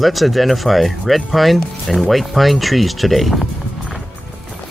let's identify red pine and white pine trees today.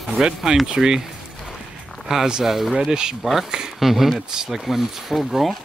A red pine tree has a reddish bark Mhm. when it's like when it's full grown.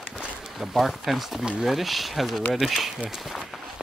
The bark tends to be reddish, has a reddish,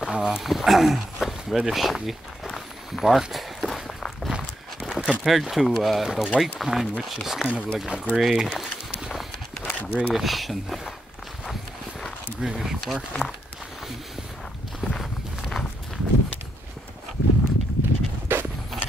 uh, uh, reddish bark compared to uh, the white pine, which is kind of like gray, grayish and grayish bark.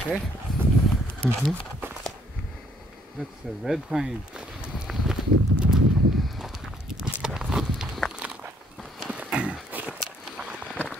Okay. That's a red pine.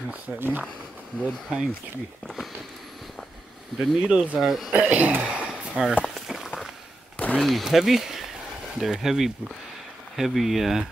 That's a red pine tree. The needles are are really heavy. They're heavy, heavy, uh,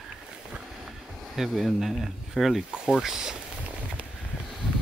heavy and uh, fairly coarse,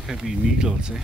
heavy needles. Eh?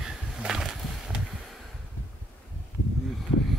Red pine.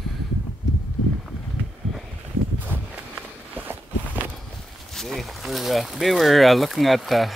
Today we're, uh, today we're uh, looking at uh,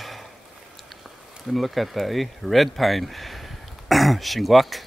gonna look at the eh, red pine, Shingwak,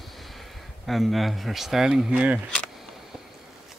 and uh, we're standing here.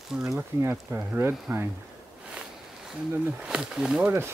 We're looking at the red pine, and then if you notice,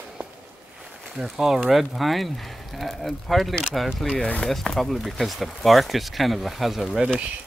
they're called red pine, uh, and partly, partly, I guess, probably because the bark is kind of has a reddish,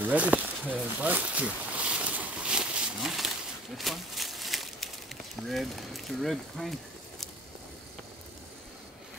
a reddish uh, bark. No, this one. Red. It's a red pine.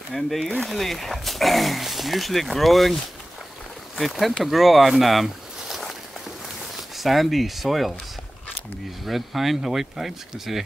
And they usually, usually growing, they tend to grow on um, sandy soils. These red pine, the white pines, because they,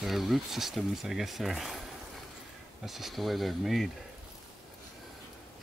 their root systems, I guess, they're that's just the way they're made.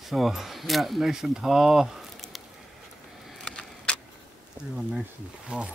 So yeah, nice and tall, real nice and tall.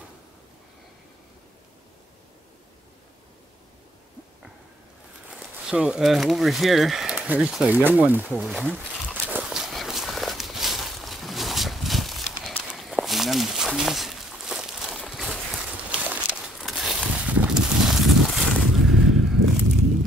So uh, over here, there's the young one over here. The young trees.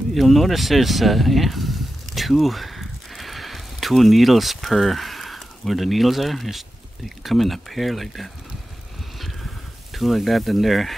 You'll notice there's uh, yeah, two two needles per where the needles are. They come in a pair like that. Two like that, and they're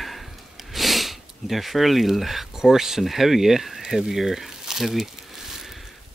they're fairly coarse and heavy, eh? Heavier, heavy,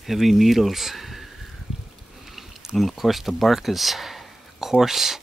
heavy needles. And of course, the bark is coarse,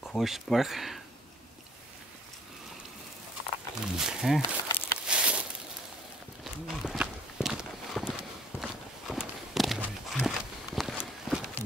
coarse bark. Okay.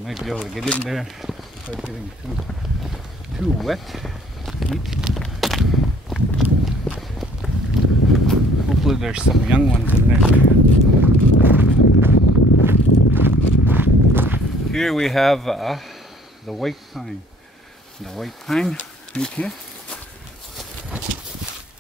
Might be able to get in there without getting too too wet. Feet. Hopefully there's some young ones in there. Here we have uh, the white pine. The white pine here.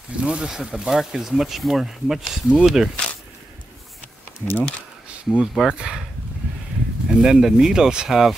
You notice that the bark is much more, much smoother. You know, smooth bark. And then the needles have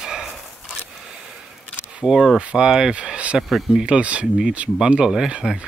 four or five separate needles in each bundle, eh? Like,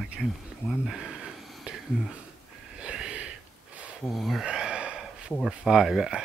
I can, one, two, four, four five.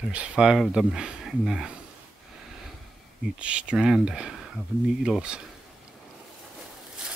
There's five of them in the, each strand of needles.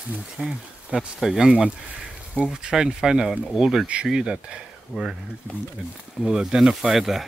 Okay, that's the young one. We'll try and find an older tree that we'll identify the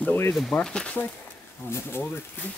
the way the bark looks like on an older tree.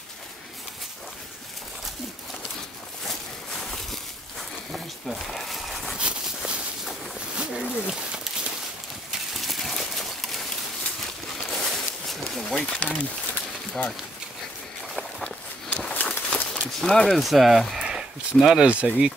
There's the. This is the white pine bark. It's not as uh, it's not as uh, e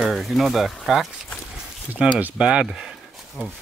or you know the cracks. It's not as bad of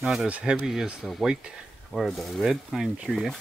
not as heavy as the white or the red pine tree. Eh?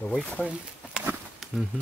The white pine? Mm-hmm.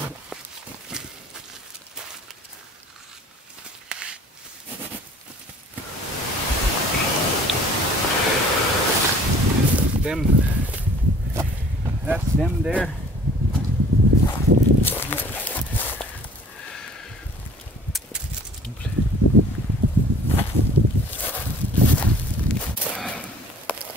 Them. That's them there.